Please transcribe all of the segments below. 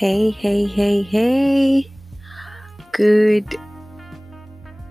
Hey, hey, hey, hey. Good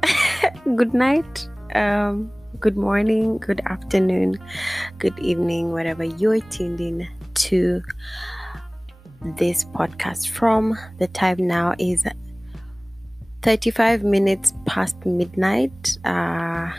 good night. Um good morning, good afternoon, good evening, whatever you're tuned in to this podcast from. The time now is 35 minutes past midnight, uh,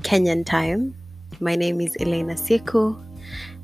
Kenyan time. My name is Ellein Nasieku,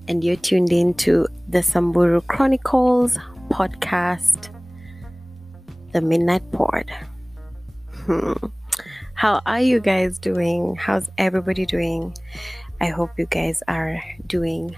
and you're tuned in to the Samburu Chronicles podcast, The Midnight Pod. Hmm. How are you guys doing? How's everybody doing? I hope you guys are doing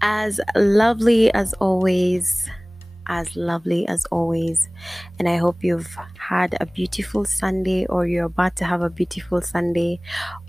as lovely as always. As lovely as always. And I hope you've had a beautiful Sunday or you're about to have a beautiful Sunday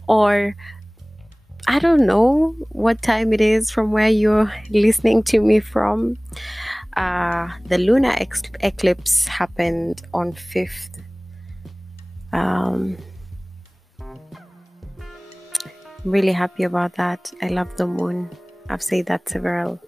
or I don't know what time it is from where you're listening to me from. Uh, the lunar ex- eclipse happened on 5th. Um, really happy about that. I love the moon. I've said that several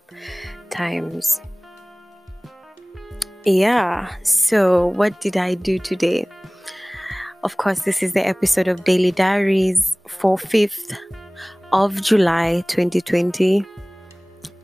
times. Yeah, so what did I do today? Of course, this is the episode of Daily Diaries for 5th of July 2020.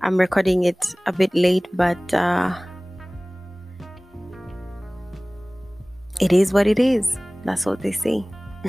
I'm recording it a bit late, but uh, it is what it is. That's what they say.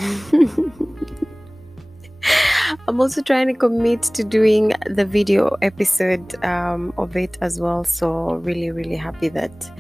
I'm also trying to commit to doing the video episode um, of it as well. So, really, really happy that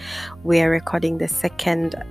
we are recording the second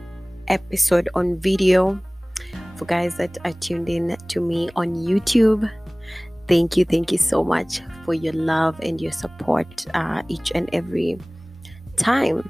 episode on video. For guys that are tuned in to me on YouTube, thank you, thank you so much for your love and your support uh, each and every time.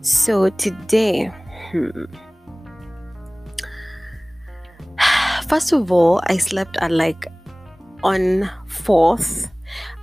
So, today, hmm, first of all, I slept at like on 4th.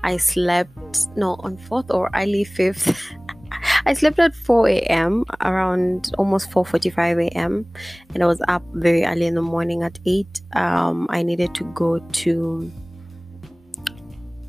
I slept, no, on 4th or early 5th. I slept at 4 a.m. around almost 4:45 a.m. and I was up very early in the morning at 8. Um, I needed to go to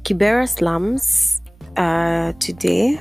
Kibera slums uh, today,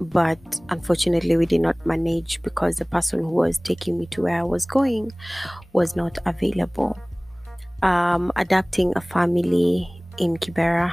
but unfortunately, we did not manage because the person who was taking me to where I was going was not available. Um, adapting a family in Kibera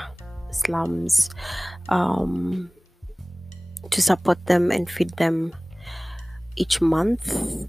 slums um, to support them and feed them each month.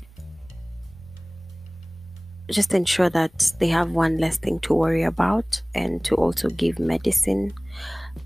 Just ensure that they have one less thing to worry about, and to also give medicine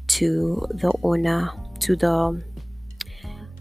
to the owner, to the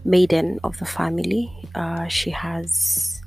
maiden of the family. Uh, she has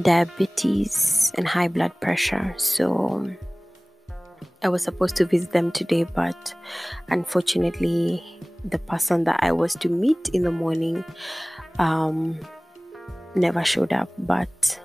diabetes and high blood pressure. So I was supposed to visit them today, but unfortunately, the person that I was to meet in the morning um, never showed up. But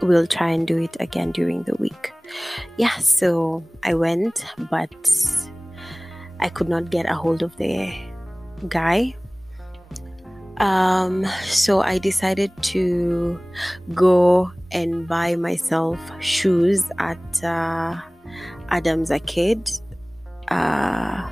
we'll try and do it again during the week. Yeah, so I went, but I could not get a hold of the guy um, so I decided to go and buy myself shoes at uh, Adams Arcade. Uh,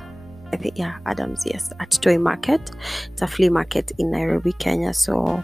I think, yeah, Adams, yes, at Toi Market. It's a flea market in Nairobi, Kenya. So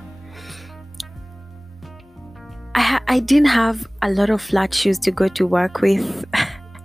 I, ha- I didn't have a lot of flat shoes to go to work with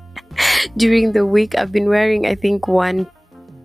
during the week. I've been wearing, I think, one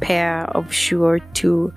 pair of shoe or two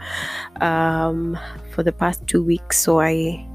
um, for the past two weeks. So I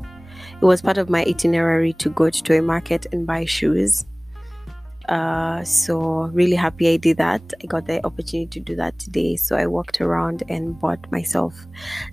it was part of my itinerary to go to a market and buy shoes. Uh, so really happy I did that. I got the opportunity to do that today. So I walked around and bought myself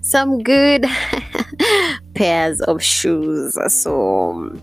some good pairs of shoes. So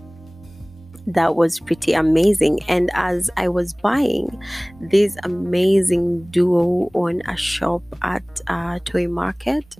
that was pretty amazing. And as I was buying this amazing duo on a shop at uh, Toi Market,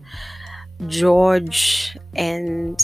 George and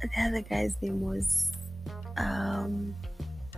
the other guy's name was um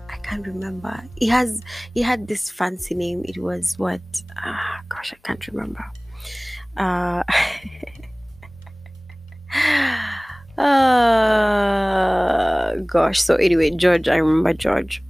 I can't remember. He has he had this fancy name. It was what ah gosh I can't remember. Uh uh gosh so anyway george i remember george.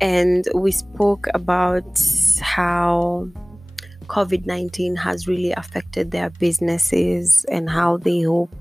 And we spoke about how COVID 19 has really affected their businesses and how they hope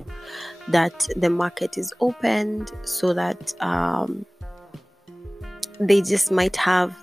that the market is opened so that um, they just might have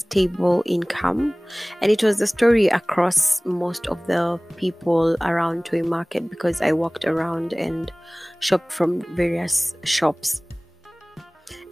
stable income. And it was the story across most of the people around Toi Market because I walked around and shopped from various shops.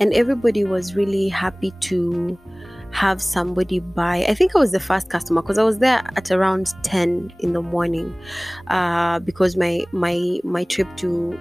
And everybody was really happy to have somebody buy. I think I was the first customer because I was there at around 10 in the morning uh, because my my my trip to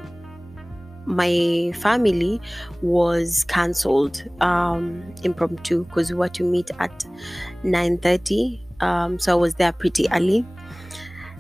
my family was cancelled um, impromptu because we were to meet at 9.30 um, so i was there pretty early.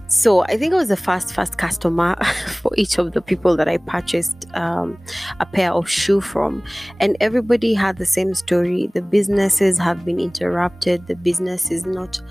So i think i was the first first customer for each of the people that i purchased um, a pair of shoe from. And everybody had the same story. The businesses have been interrupted. The business is not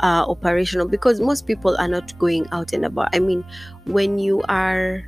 uh, operational because most people are not going out and about. I mean when you are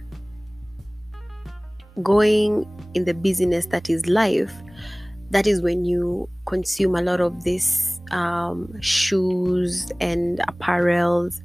going in the busyness that is life, that is when you consume a lot of these um, shoes and apparels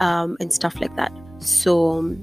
um, and stuff like that. So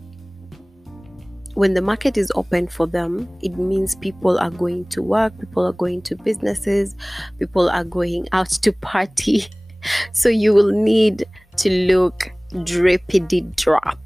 when the market is open for them, it means people are going to work, people are going to businesses, people are going out to party. so you will need to look drippity drop.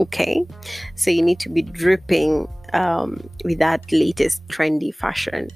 Okay, so you need to be dripping um, with that latest trendy fashion.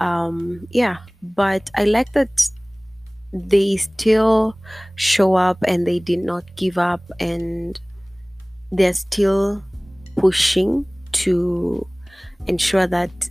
Um, yeah, but I like that they still show up and they did not give up and they're still pushing to ensure that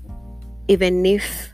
even if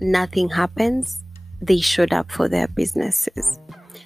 nothing happens, they showed up for their businesses.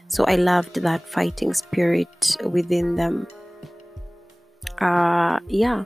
So I loved that fighting spirit within them uh yeah.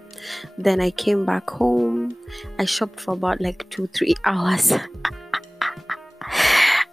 Then i came back home. I shopped for about like two three hours.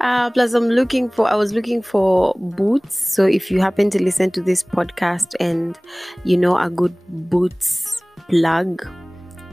Uh, plus i'm looking for i was looking for boots. So if you happen to listen to this podcast and you know a good boots plug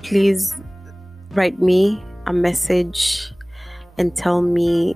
please write me a message and tell me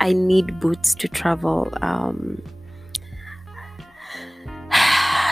i need boots to travel um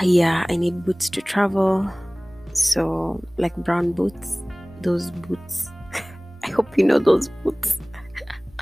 yeah, I need boots to travel. So, like brown boots, those boots. I hope you know those boots.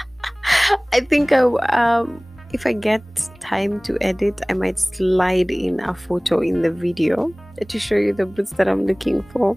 I think I, um, if I get time to edit, I might slide in a photo in the video to show you the boots that I'm looking for.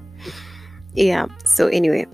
Yeah, so anyway,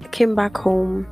I came back home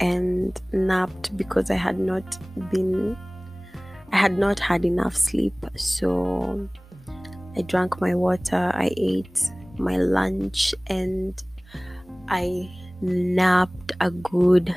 and napped because I had not been I had not had enough sleep, so I drank my water, I ate my lunch, and I napped a good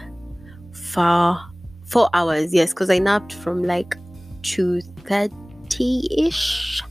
four four hours. Yes, because I napped from like two thirty ish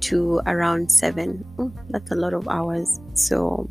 to around seven. Oh, that's a lot of hours. So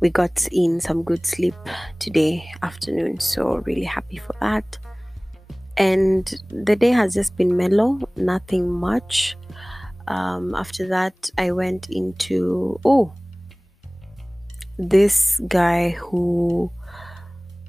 we got in some good sleep today afternoon. So really happy for that and the day has just been mellow nothing much. Um, after that i went into oh this guy who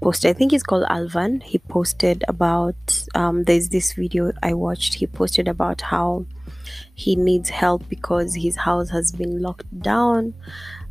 posted i think he's called alvan. He posted about um, there's this video i watched. He posted about how he needs help because his house has been locked down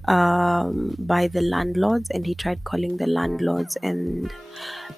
um, by the landlords. And he tried calling the landlords and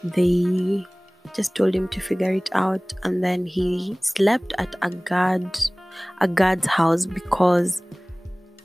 they just told him to figure it out and then he slept at a guard a guard's house because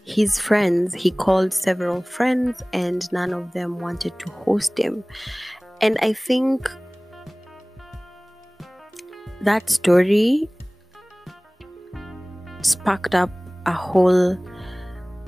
his friends he called several friends and none of them wanted to host him. And i think that story sparked up a whole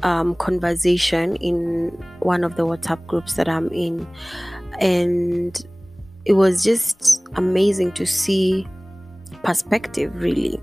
um, conversation in one of the whatsapp groups that i'm in. And it was just amazing to see perspective really.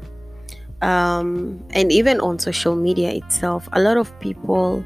Um, and even on social media itself a lot of people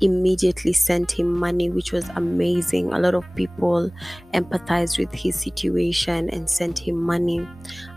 immediately sent him money which was amazing. A lot of people empathized with his situation and sent him money.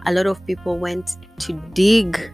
A lot of people went to dig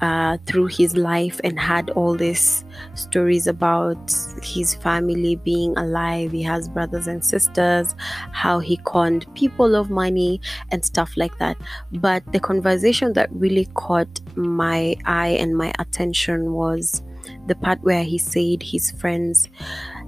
uh, through his life and had all these stories about his family being alive. He has brothers and sisters, how he conned people of money and stuff like that. But the conversation that really caught my eye and my attention was the part where he said his friends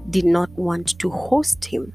did not want to host him.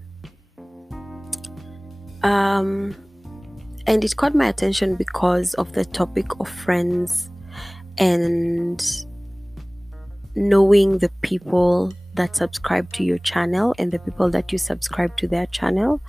Um, and it caught my attention because of the topic of friends and knowing the people that subscribe to your channel and the people that you subscribe to their channel,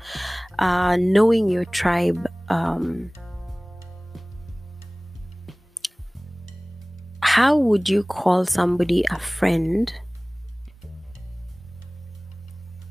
uh, knowing your tribe. Um, how would you call somebody a friend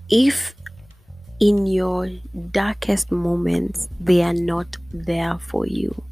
if in your darkest moments they are not there for you?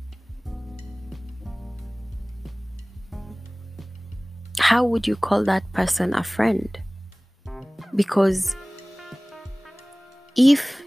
How would you call that person a friend? Because if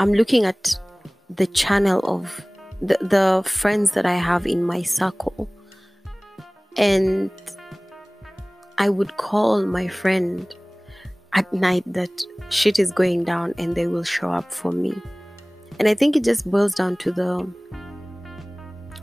I'm looking at the channel of the, the friends that I have in my circle, and I would call my friend at night that shit is going down and they will show up for me. And I think it just boils down to the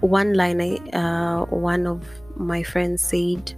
one line uh, one of my friend said,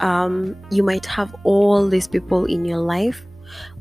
um, You might have all these people in your life,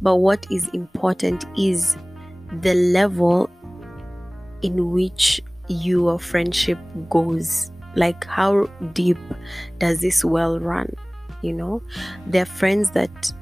but what is important is the level in which your friendship goes. Like how deep does this well run you know? There are friends that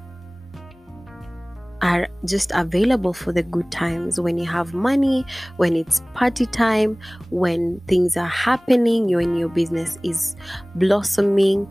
are just available for the good times when you have money when it's party time when things are happening when your business is blossoming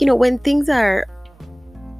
you know when things are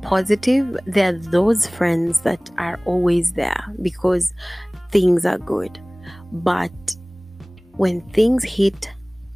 positive there are those friends that are always there because things are good but when things hit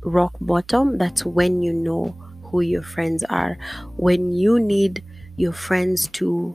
rock bottom, that's when you know who your friends are. When you need your friends to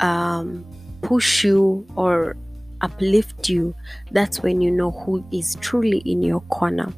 um, push you or uplift you, that's when you know who is truly in your corner.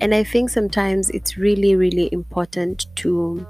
And I think sometimes it's really, really important to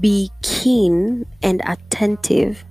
be keen and attentive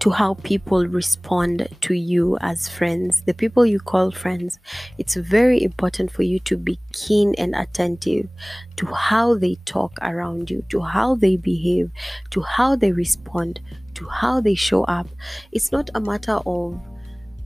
to how people respond to you as friends, the people you call friends. It's very important for you to be keen and attentive to how they talk around you, to how they behave, to how they respond, to how they show up. It's not a matter of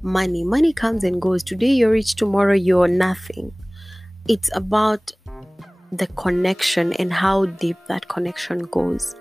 money. Money comes and goes. Today you're rich, tomorrow you're nothing. It's about the connection and how deep that connection goes.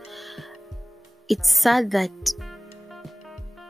It's sad that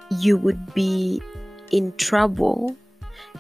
you would be in trouble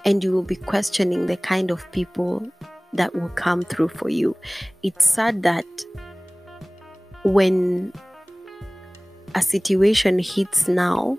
and you will be questioning the kind of people that will come through for you. It's sad that when a situation hits now,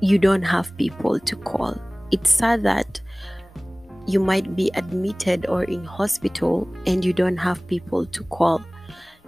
you don't have people to call. It's sad that you might be admitted or in hospital and you don't have people to call.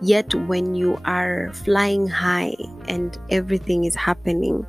Yet, when you are flying high and everything is happening,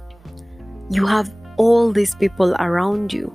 you have all these people around you.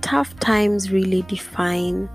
Tough times really define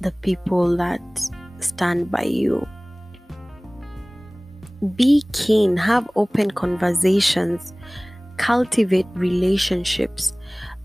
the people that stand by you. Be keen, have open conversations, cultivate relationships.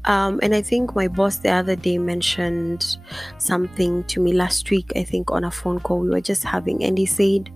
Um, and I think my boss the other day mentioned something to me last week, I think on a phone call we were just having, and he said,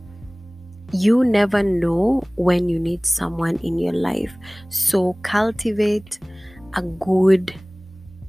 you never know when you need someone in your life. So cultivate a good,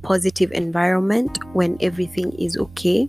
positive environment when everything is okay,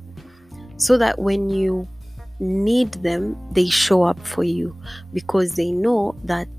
so that when you need them, they show up for you because they know that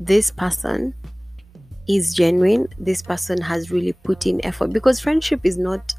this person is genuine, this person has really put in effort. Because friendship is not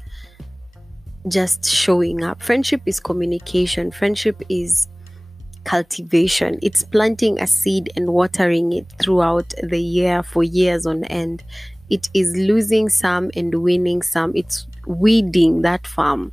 just showing up, friendship is communication, friendship is cultivation. It's planting a seed and watering it throughout the year for years on end. It is losing some and winning some. It's weeding that farm.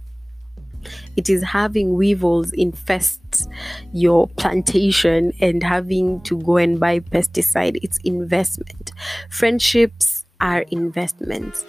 It is having weevils infest your plantation and having to go and buy pesticide. It's investment. Friendships are investments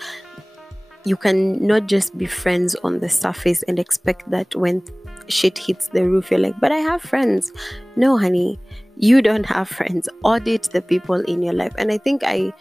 you can not just be friends on the surface and expect that when shit hits the roof you're like but i have friends. No honey you don't have friends. Audit the people in your life. And i think i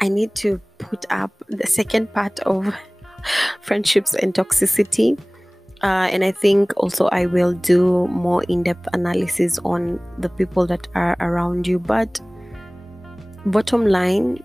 i need to put up the second part of friendships and toxicity. Uh, and i think also i will do more in-depth analysis on the people that are around you. But bottom line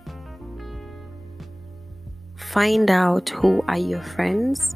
find out who are your friends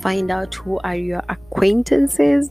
find out who are your acquaintances.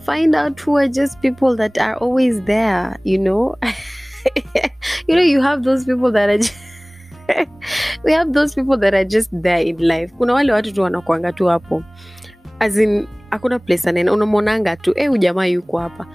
Find out who are just people that are always there you know? You know you have those people that are just we have those people that are just there in life. Kuna wale watu tu wanakwanga tu hapo. As in hakuna place anaenda unamwonanga tu eh ujamaa yuko hapa.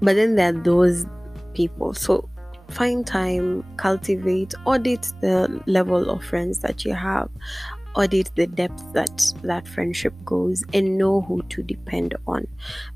But then there are those people. So find time cultivate audit the level of friends that you have audit the depth that that friendship goes and know who to depend on.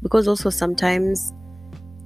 Because also sometimes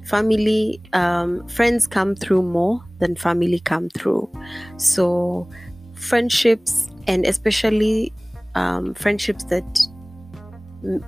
family um, friends come through more than family come through. So friendships and especially um, friendships that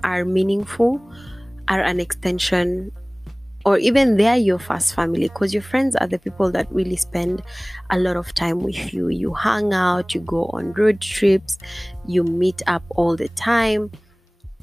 are meaningful are an extension or even they're your first family because your friends are the people that really spend a lot of time with you. You hang out, you go on road trips, you meet up all the time.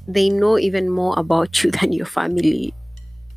They know even more about you than your family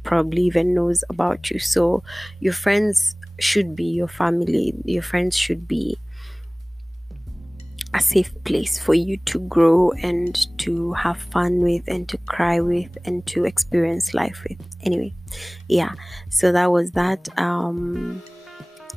probably even knows about you. So your friends should be your family, your friends should be a safe place for you to grow and to have fun with and to cry with and to experience life with. Anyway yeah so that was that. Um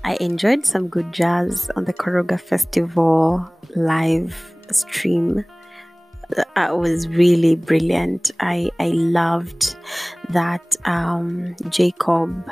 i enjoyed some good jazz on the koroga festival live stream. It was really brilliant. I i loved that um jacob.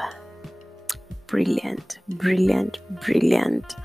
Brilliant brilliant brilliant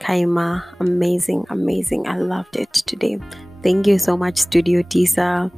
Kaima, amazing, amazing. I loved it today. Thank you so much, Studio Tisa,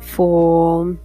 for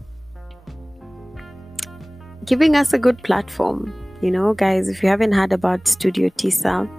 giving us a good platform. You know, guys, if you haven't heard about Studio Tisa,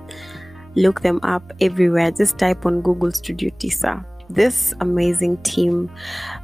look them up everywhere. Just type on Google Studio Tisa. This amazing team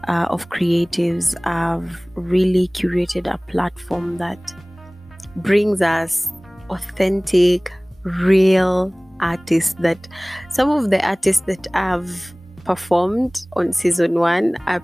uh, of creatives have really curated a platform that brings us authentic, real artists that some of the artists that I've performed on season one are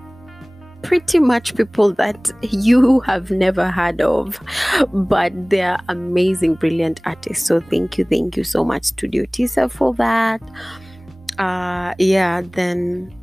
pretty much people that you have never heard of, but they're amazing, brilliant artists. So thank you, thank you so much, Studio Tisa, for that. Uh, yeah, then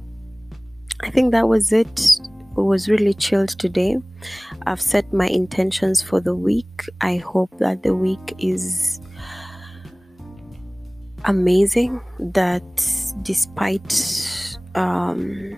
I think that was it. It was really chilled today. I've set my intentions for the week. I hope that the week is amazing that despite um,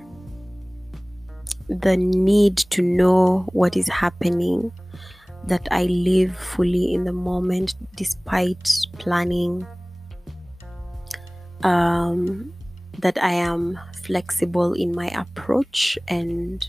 the need to know what is happening, that I live fully in the moment despite planning, um, that I am flexible in my approach and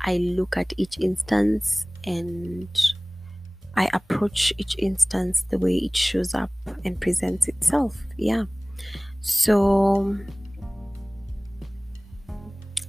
I look at each instance and I approach each instance the way it shows up and presents itself. Yeah. So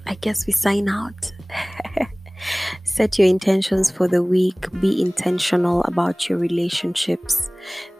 I guess we sign out. Set your intentions for the week. Be intentional about your relationships.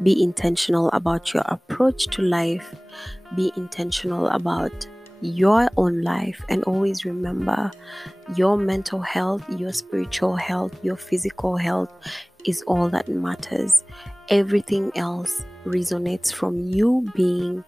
Be intentional about your approach to life. Be intentional about your own life and always remember your mental health, your spiritual health, your physical health is all that matters. Everything else resonates from you being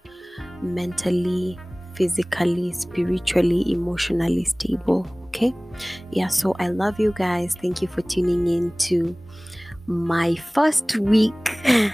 mentally, physically, spiritually, emotionally stable. Okay. Yeah. So I love you guys. Thank you for tuning in to my first week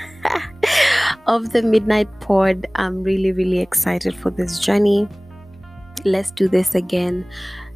of the Midnight Pod. I'm really, really excited for this journey. Let's do this again.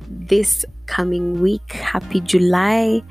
This coming week. Happy July.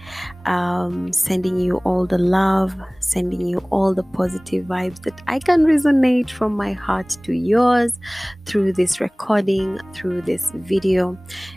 Um, sending you all the love, sending you all the positive vibes that I can resonate from my heart to yours through this recording, through this video.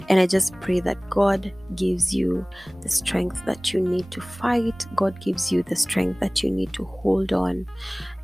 And I just pray that God gives you the strength that you need to fight, God gives you the strength that you need to hold on.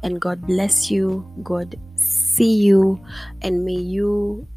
And God bless you, God see you, and may you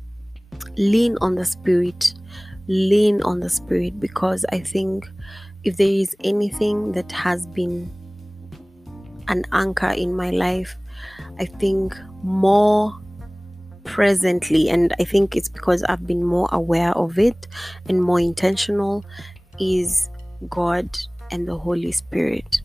lean on the Spirit lean on the Spirit because I think if there is anything that has been an anchor in my life, I think more presently, and I think it's because I've been more aware of it and more intentional, is God and the Holy Spirit.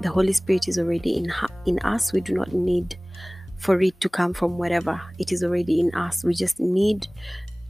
The Holy Spirit is already in in us. We do not need for it to come from wherever. It is already in us. We just need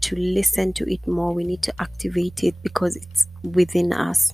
to listen to it more. We need to activate it because it's within us.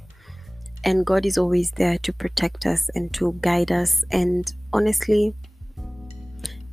And God is always there to protect us and to guide us. And honestly,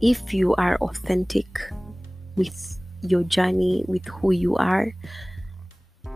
if you are authentic with your journey, with who you are,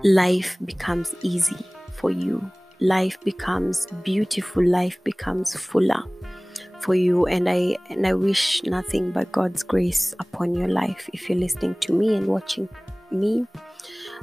life becomes easy for you. Life becomes beautiful. Life becomes fuller for you and i and i wish nothing but god's grace upon your life if you're listening to me and watching me.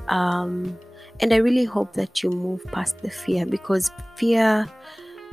Um and i really hope that you move past the fear because fear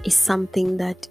is something that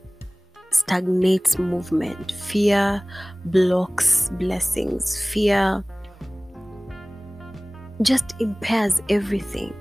stagnates movement. Fear blocks blessings. Fear just impairs everything.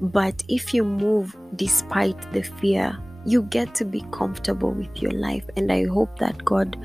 But if you move despite the fear you get to be comfortable with your life. And I hope that God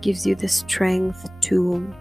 gives you the strength to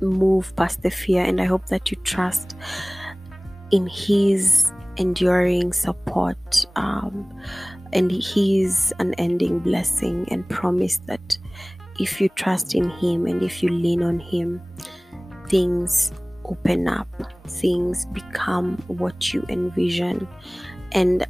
move past the fear. And I hope that you trust in His enduring support um, and His unending blessing and promise that if you trust in Him and if you lean on Him, things open up, things become what you envision. And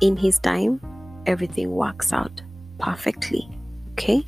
in his time everything works out perfectly okay?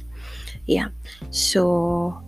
Yeah so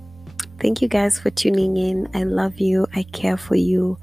thank you guys for tuning in. I love you i care for you.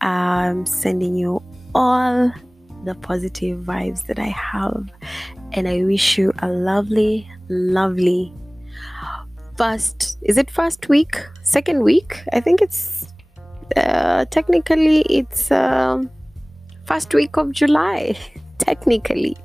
I'm sending you all the positive vibes that i have and i wish you a lovely lovely first is it first week? Second week? I think it's uh, technically it's um, first week of july technically.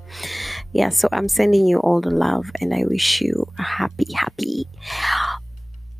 Yeah, so I'm sending you all the love and I wish you a happy, happy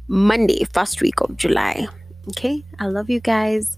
Monday, first week of July. Okay, I love you guys.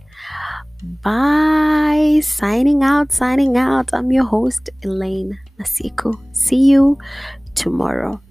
Bye. Signing out, signing out. I'm your host, Ellein Nasieku. See you tomorrow.